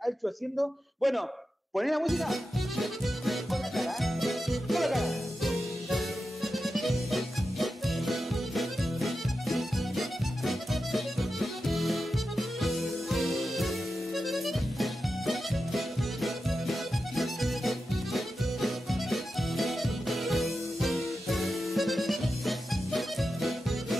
ha hecho haciendo. Bueno, poné la música.